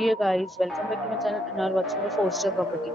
Dear guys, welcome back to my channel and are watching a four-star property.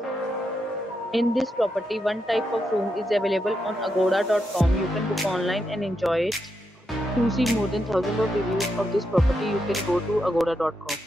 In this property, one type of room is available on agoda.com. You can book online and enjoy it. To see more than 1000 of reviews of this property, you can go to agoda.com.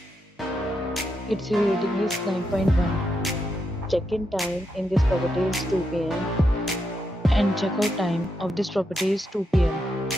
Its rating is 9.1. Check-in time in this property is 2 p.m. and check-out time of this property is 2 p.m.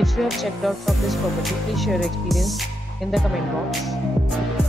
If you have checked out from this property, please share your experience in the comment box.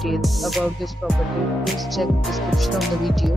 Details about this property, please check description of the video.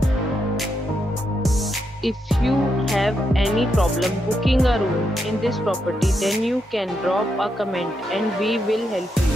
If you have any problem booking a room in this property, then you can drop a comment and we will help you.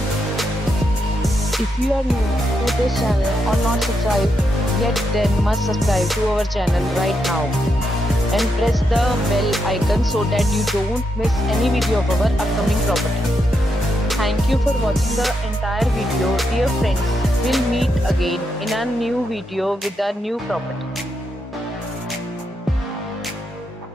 If you are new to this channel or not subscribed yet, then must subscribe to our channel right now and press the bell icon so that you don't miss any video of our upcoming property. Thank you for watching the entire video. Dear friends, again in a new video with a new property.